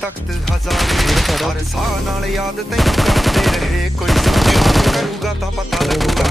ਤਖਤ ਹਜ਼ਾਰੇ ਹਰ ਸਾਹ ਨਾਲ ਯਾਦ ਤੈਨੂੰ ਕਰਦੇ ਰਹੇ। ਕੋਈ ਸਾਥ ਕਰੂਗਾ ਤਾਂ ਪਤਾ ਲੱਗੂਗਾ।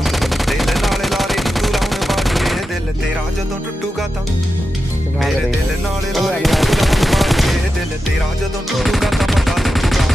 ਦਿਲ ਨਾਲ ਲਾਰੇ ਨੀ ਤੂੰ ਲਾਉਣ ਏ। ਦਿਲ ਤੇਰਾ ਜਦੋਂ ਟੁੱਟੂਗਾ ਤਾਂ ਮੇਰੇ ਦਿਲ ਨਾਲ ਲਾਰੇ ਨੀ ਤੂੰ ਲਾਉਣ ਏ। ਦਿਲ ਤੇਰਾ ਜਦੋਂ ਟੁੱਟੂਗਾ ਤਾਂ ਪਤਾ ਲੱਗੂਗਾ।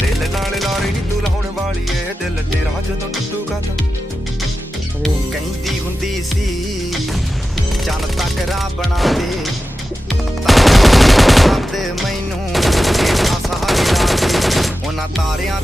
ਦਿਲ ਨਾਲ ਲਾਰੇ ਨੀ ਤੂੰ ਲਾਉਣ ਵਾਲੀ ਏ। ਦਿਲ ਤੇਰਾ ਜਦੋਂ ਟੁੱਟੂਗਾ ਤਾਂ ਕਹਿੰਦੀ ਹੁੰਦੀ ਸੀ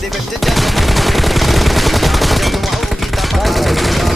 ਦੇ ਵਿੱਚ ਜਦੋਂ ਜਦੋਂ ਆਉਗੀ ਤਾਂ ਪਤਾ ਲੱਗੂਗਾ।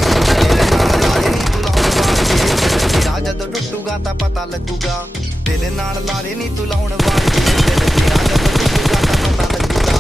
ਜਦੋਂ ਟੁੱਟੂਗਾ ਤਾਂ ਪਤਾ ਲੱਗੂਗਾ। ਦਿਲ ਨਾਲ ਲਾਰੇ ਨਹੀਂ ਤੂੰ ਲਾਉਣ ਵਾਲੀ ਦਿਲ ਤੇਰਾ ਜਦੋਂ ਟੁੱਟੂਗਾ ਤਾਂ ਪਤਾ ਲੱਗੂਗਾ।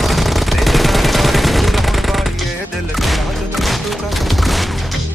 ਦਿਲ ਨਾਲ ਲਾਰੇ ਨਹੀਂ ਤੂੰ ਲਾਉਣ ਵਾਲੀ ਇਹ ਦਿਲ ਤੇਰਾ ਜਦੋਂ ਟੁੱਟੂਗਾ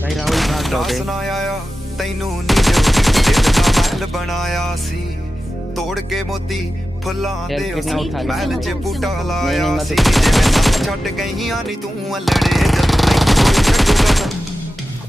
ਤਾਈ ਰਾਹੁਲ ਨਾਲ ਡੋਗੇ ਸੁਣਾਇਆ ਤੈਨੂੰ ਨਹੀਂ ਜੋ ਦਿਲ ਦਾ ਮਹਿਲ ਬਣਾਇਆ ਸੀ। ਤੋੜ ਕੇ ਮੋਤੀ ਫੁੱਲਾਂ ਯਾਰ ਦੇ ਕਿੰਨਾ ਉਸ ਉਠਾ ਲਿਆ? ਮਹਿਲ 'ਚ ਬੂਟਾ ਨਹੀਂ, ਲਾਇਆ ਮੈਂ ਸੀ ਤਾਂ- ਜਿਵੇਂ ਸਾਨੂੰ ਛੱਡ ਗਈਆਂ ਨੀ ਤੂੰ ਅਲੜੇ ਜਦੋਂ ਤੈਨੂੰ ਕੋਈ ਛੱਡੂਗਾ ਤਾਂ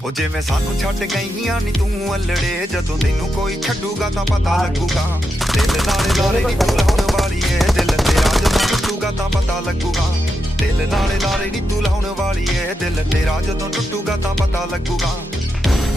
ਉਹ ਜਿਵੇਂ ਸਾਨੂੰ ਛੱਡ ਗਈਆਂ ਨੀ ਤੂੰ ਅਲੜੇ ਜਦੋਂ ਤੈਨੂੰ ਕੋਈ ਛੱਡੂਗਾ ਤਾਂ ਪਤਾ ਲੱਗੂਗਾ ਦਿਲ ਨਾਲ ਲਾਰੇ ਨੀ ਤੂੰ ਲਾਉਣ ਵਾਲੀ ਏ ਦਿਲ ਤੇਰਾ ਜਦੋਂ ਟੁੱਟੂਗਾ ਤਾਂ ਪਤਾ ਲੱਗੂਗਾ ਦਿਲ ਨਾਲ ਲਾਰੇ ਨੀ ਤੂੰ ਲਾਉਣ ਵਾਲੀ ਏ ਦਿਲ ਤੇਰਾ ਜਦੋਂ ਟੁੱਟੂਗਾ ਤਾਂ ਪਤਾ ਲੱਗੂਗਾ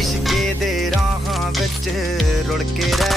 ਇਸ਼ਕੇ ਦੇ ਰਾਹਾਂ ਵਿੱਚ ਰੁੜ ਕੇ ਰਹਿ ਗਏ ਹਾਂ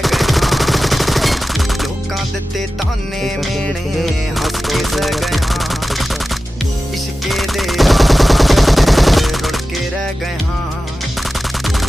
ਲੋਕਾਂ ਦਿੱਤੇ ਤਾਨੇ ਮੇਣੇ ਹੱਸ ਕੇ ਸਹਿ ਗਏ ਹਾਂ ਇਸ਼ਕੇ ਦੇ ਰਾਹਾਂ ਵਿੱਚ ਰੁੜ ਕੇ ਰਹਿ ਗਏ ਹਾਂ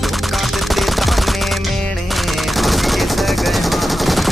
ਲੋਕਾਂ ਦਿੱਤੇ ਤਾਨੇ ਮੇਣੇ ਹੱਸ ਕੇ ਸਹਿ ਗਏ ਹਾਂ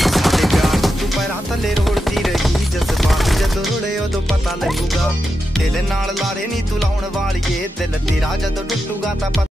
ਸਾਡੇ ਪਿਆਰ ਤੂੰ ਪੈਰਾਂ ਥੱਲੇ ਰੋੜਦੀ ਰਹੀ ਜਜ਼ਬਾਤ ਜਦੋਂ ਰੁੜੇ ਉਦੋਂ ਪਤਾ ਲੱਗੂਗਾ ਦਿਲ ਨਾਲ ਲਾਰੇ ਨਹੀਂ ਤੂੰ ਲਾਉਣ ਵਾਲੀਏ ਦਿਲ ਤੇਰਾ ਜਦੋਂ ਟੁੱਟੂਗਾ ਤਾਂ ਪਤਾ